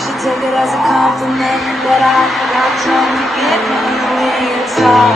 should take it as a compliment that I again on the way it's all.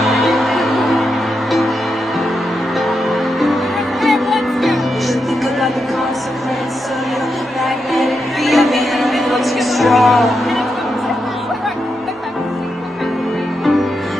You should think about the consequence of your magnetic field being a little too strong.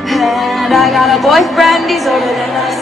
And I got a boyfriend, he's older than us.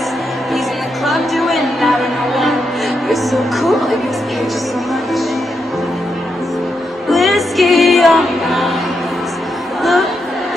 He's in the club doing I don't know what. You're so cool, it makes me hate you so much.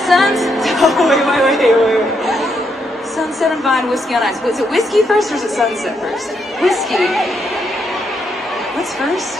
Sunset. Oh, wait, wait, wait, wait. Sunset and vine, whiskey on ice. Was it whiskey first or is it sunset first? Whiskey. What's first?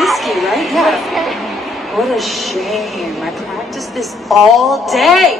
Whiskey, right? Yeah. What a shame. I practiced this all day.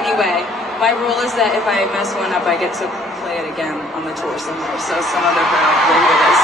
Anyway, my rule is that if I mess one up, I get to play it again on the tour somewhere. So some other girl will hear this.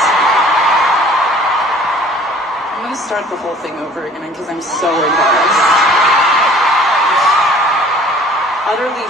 Start the whole thing over again because I'm so embarrassed.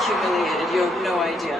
Humiliated. You have no idea.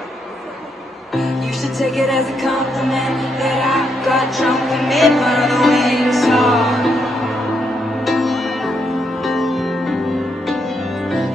You should take it as a compliment that I got drunk and made fun of the way you talk.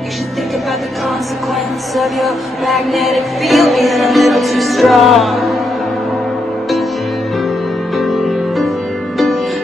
You should think about the consequence of your magnetic field being a little too strong.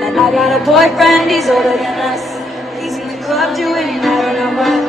And I got a boyfriend, he's older than us. He's in the club doing I don't know what.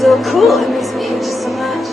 So cool, it makes me you so much.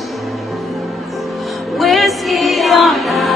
Whiskey on ice,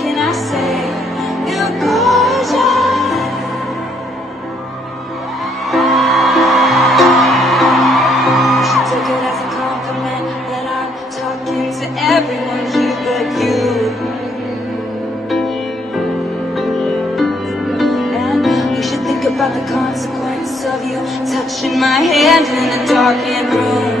about the consequence of you touching my hand in a darkened room.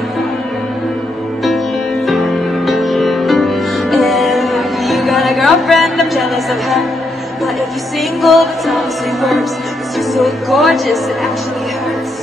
If you got a girlfriend, I'm jealous of her. But if you're single, it's honestly worse. Cause you're so gorgeous, it actually hurts.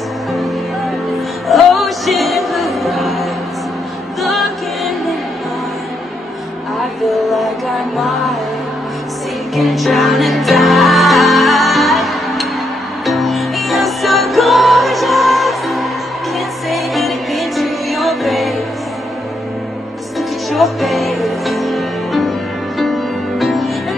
Ocean blue eyes, looking in mine. I feel like I might sink and drown and die. Your face.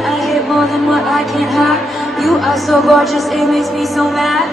I hate more than what I can't have. You are so gorgeous, it makes me so mad.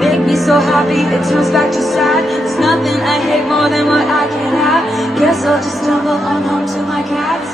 Make me so happy it turns back to sad. There's nothing I hate more than what I can't have. Guess I'll just stumble on home to my cats.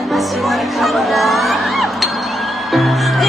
Unless you wanna come along.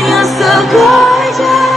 You're so gorgeous.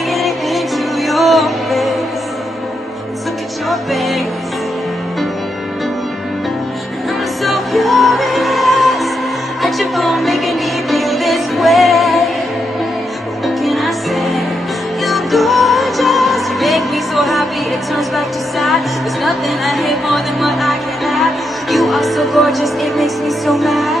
It turns back to sad. There's nothing I hate more than what I can have. You are so gorgeous, it makes me so mad.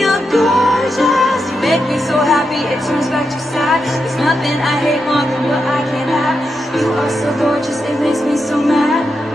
You're gorgeous. You make me so happy, it turns back to sad. There's nothing I hate more than what I can't have. You are so gorgeous, it makes me so mad.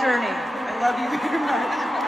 journey. I love you very much.